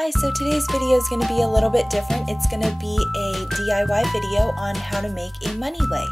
Hi, so today's video is going to be a little bit different. It's going to be a DIY video on how to make a money lei.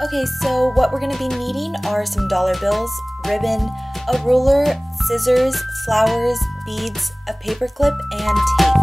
Okay, so what we're going to be needing are some dollar bills, ribbon, a ruler, scissors, flowers, beads, a paper clip, and tape.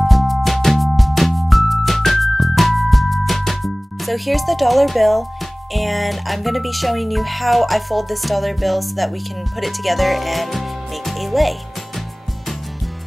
So here's the dollar bill and I'm going to be showing you how I fold this dollar bill so that we can put it together and make a lei.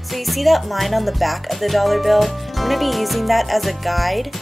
So you see that line on the back of the dollar bill? I'm going to be using that as a guide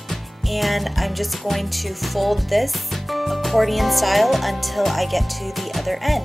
and I'm just going to fold this accordion style until I get to the other end.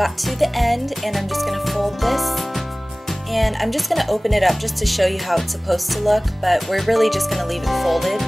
Got to the end and I'm just going to fold this and I'm just going to open it up just to show you how it's supposed to look but we're really just going to leave it folded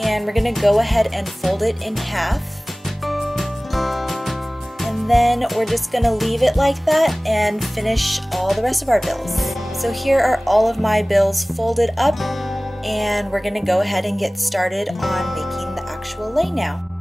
and we're going to go ahead and fold it in half and then we're just going to leave it like that and finish all the rest of our bills. So here are all of my bills folded up and we're going to go ahead and get started on making the actual lei now.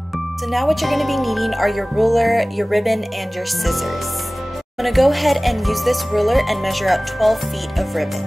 So now what you're going to be needing are your ruler, your ribbon, and your scissors. I'm going to go ahead and use this ruler and measure out 12 feet of ribbon.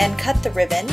And cut the ribbon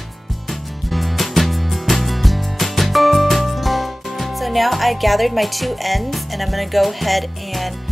So now I gathered my two ends and I'm going to go ahead and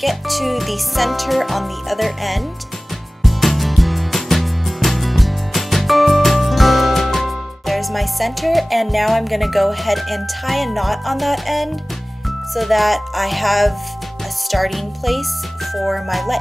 get to the center on the other end. There's my center and now I'm going to go ahead and tie a knot on that end so that I have a starting place for my lei.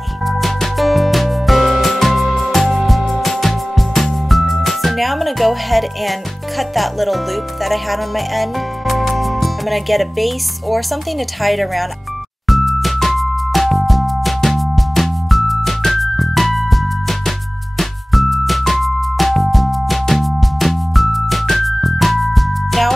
So now I'm going to go ahead and cut that little loop that I had on my end I'm going to get a base or something to tie it around.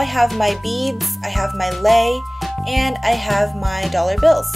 I have my beads, I have my lei, and I have my dollar bills.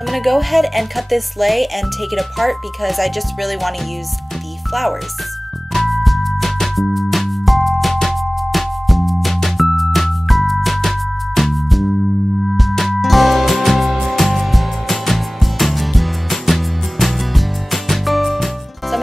I'm to go ahead and cut this lei and take it apart because I just really want to use the flowers.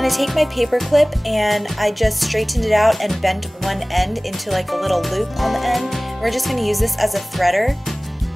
Going to take my paper clip and I just straightened it out and bent one end into like a little loop on the end. We're just going to use this as a threader.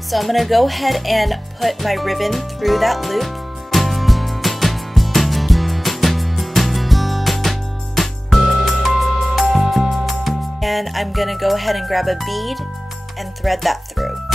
So I'm going to go ahead and put my ribbon through that loop. And I'm going to go ahead and grab a bead and thread that through.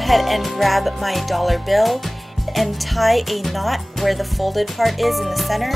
Ahead and grab my dollar bill and tie a knot where the folded part is in the center.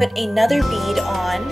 Put another bead on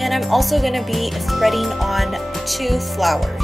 and I'm also going to be threading on two flowers.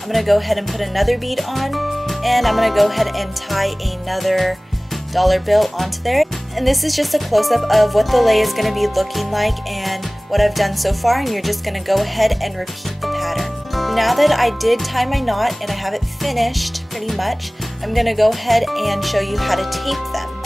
I'm going to go ahead and put another bead on and I'm going to go ahead and tie another dollar bill onto there. And this is just a close-up of what the lei is going to be looking like and what I've done so far and you're just going to go ahead and repeat the pattern. Now that I did tie my knot and I have it finished pretty much, I'm going to go ahead and show you how to tape them.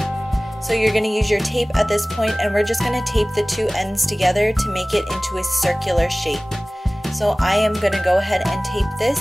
So you're going to use your tape at this point and we're just going to tape the two ends together to make it into a circular shape. So I am going to go ahead and tape this.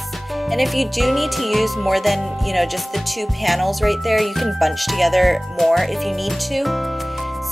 And if you do need to use more than, you know, just the two panels right there, you can bunch together more if you need to.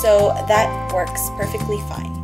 So that works perfectly fine.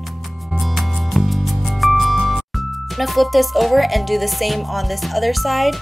I'm going to flip this over and do the same on this other side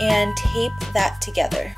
and tape that together.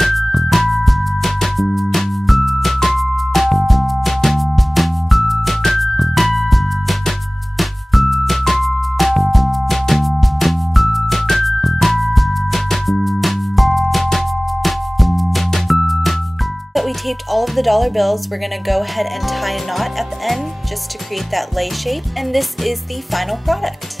Taped all of the dollar bills, we're gonna go ahead and tie a knot at the end just to create that lei shape. And this is the final product.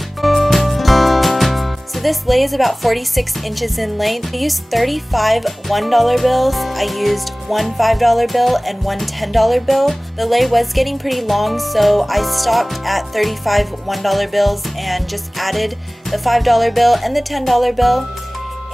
So this lei is about 46 inches in length. I used 35 $1 bills. I used one $5 bill and one $10 bill. The lei was getting pretty long, so I stopped at 35 $1 bills and just added the $5 bill and the $10 bill.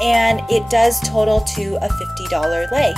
And it does total to a $50 lei.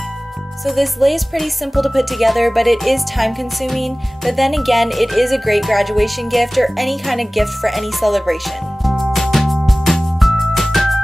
So this lei is pretty simple to put together, but it is time consuming. But then again, it is a great graduation gift or any kind of gift for any celebration.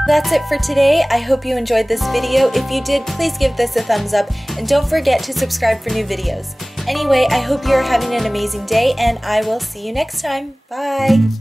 That's it for today. I hope you enjoyed this video. If you did, please give this a thumbs up and don't forget to subscribe for new videos. Anyway, I hope you're having an amazing day and I will see you next time. Bye!